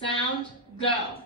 sound, go.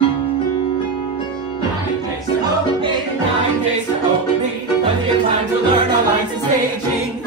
Nine days to opening, nine days to opening. Plenty of time to learn our lines and staging.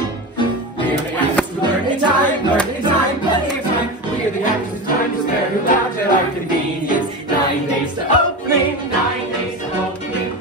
We're the actors who learn in time, learn in time, plenty of time. We're the actors whose time to spare who lounge at our convenience. Nine days to opening, nine days to opening.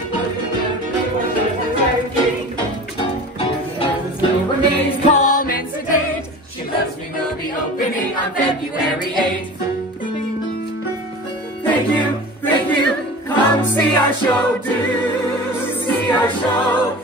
Remains calm and sedate. She loves me will be opening on February 8th. Thank you, thank you. Come see our show, do see our show.